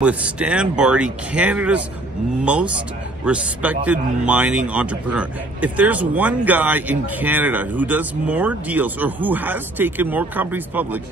with Stan Bharti, Canada's most respected mining entrepreneur. If there's one guy in Canada who does more deals or who has taken more companies public,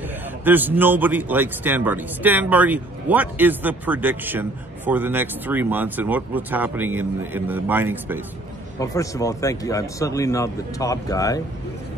there's nobody like Stan Bharti. Stan Bharti, what is the prediction for the next three months and what, what's happening in, in the mining space? Well, first of all, thank you. I'm certainly not the top guy.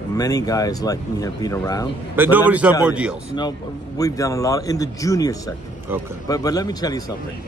Many guys like me have been around. But, but nobody's done more you, deals. No, we've done a lot in the junior sector. Okay. But but let me tell you something.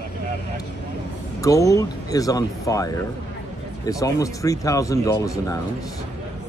Gold is on fire. It's almost three thousand dollars an ounce.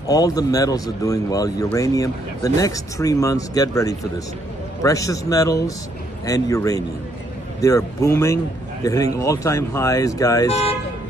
All the metals are doing well. Uranium. The next three months, get ready for this. Precious metals and uranium. They're booming. They're hitting all-time highs, guys.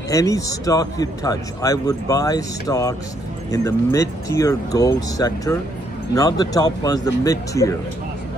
Any stock you touch, I would buy stocks in the mid-tier gold sector, not the top ones, the mid-tier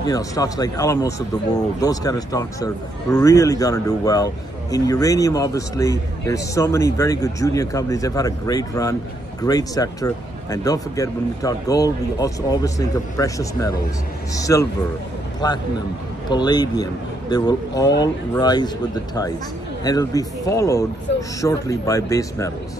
you know, stocks like Alamos of the world, those kind of stocks are really going to do well. In uranium, obviously, there's so many very good junior companies. They've had a great run, great sector. And don't forget, when we talk gold, we also always think of precious metals, silver, platinum, palladium. They will all rise with the tides. And it'll be followed shortly by base metals.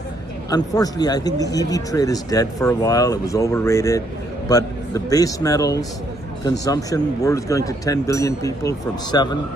Unfortunately, I think the EV trade is dead for a while. It was overrated. But the base metals, consumption. World is going to 10 billion people from seven.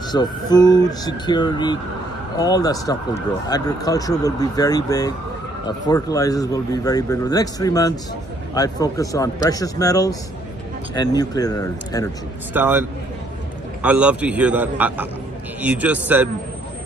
So food security, all that stuff will grow. Agriculture will be very big. Uh, fertilizers will be very big. For the next three months, I'd focus on precious metals and nuclear energy. Stalin, I love to hear that. I, I, you just said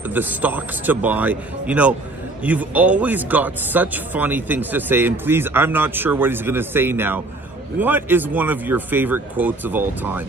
the stocks to buy. You know, you've always got such funny things to say, and please, I'm not sure what he's going to say now. What is one of your favorite quotes of all time?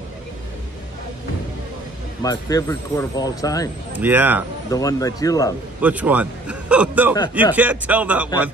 My favorite quote of all time. Yeah. The one that you love. Which one? oh, no, you can't tell that one.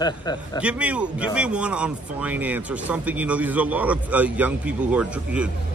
give me give no. me one on finance or something. You know, there's a lot of uh, young people who are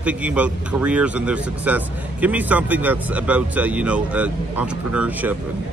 thinking about careers and their success. Give me something that's about uh, you know uh, entrepreneurship and.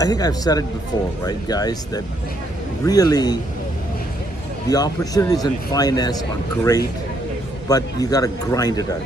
I think I've said it before, right, guys? That really the opportunities in finance are great, but you got to grind it out.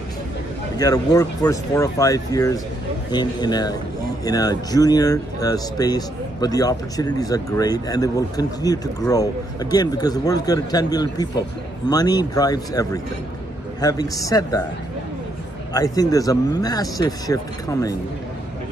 You got to work first four or five years in in a in a junior uh, space, but the opportunities are great and they will continue to grow. Again, because the world's got to 10 billion people. Money drives everything. Having said that, I think there's a massive shift coming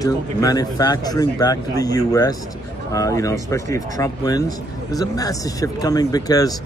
manufacturing back to the U.S. Uh, you know, especially if Trump wins, there's a massive shift coming because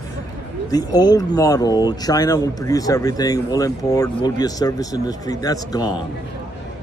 the old model, China will produce everything, will import, will be a service industry, that's gone.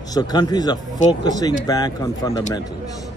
So countries are focusing back on fundamentals.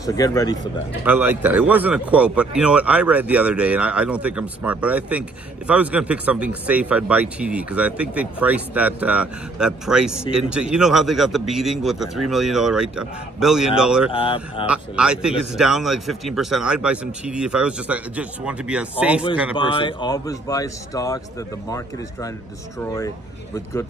So get ready for that. I like that. It wasn't a quote, but you know what? I read the other day, and I, I don't think I'm smart, but I think if I was going to pick something safe, I'd buy TD because I think they priced that uh, that price into. You know how they got the beating with the three million dollar right billion dollar. I, I, think Listen. it's down like fifteen percent. I'd buy some TD if I was just like just want to be a safe always kind of buy, person. Always buy stocks that the market is trying to destroy with good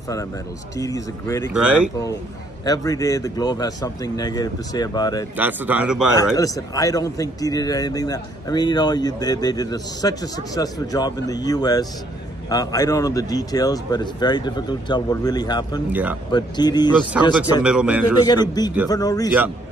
fundamentals. TD is a great example. Right? Every day the Globe has something negative to say about it. That's the time to buy, right? Listen, I don't think TD did anything that. I mean, you know, you, they, they did a, such a successful job in the U.S. Uh, I don't know the details, but it's very difficult to tell what really happened. Yeah. But TD well, sounds like get, some middle managers. They're getting beaten yeah. for no reason. Yeah.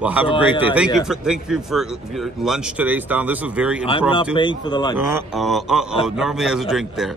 Well, have so, a great day. Thank yeah. you for thank you for your lunch today, Stan. This was very impromptu. I'm not paying for the lunch. Uh oh, uh oh. Normally has a drink there.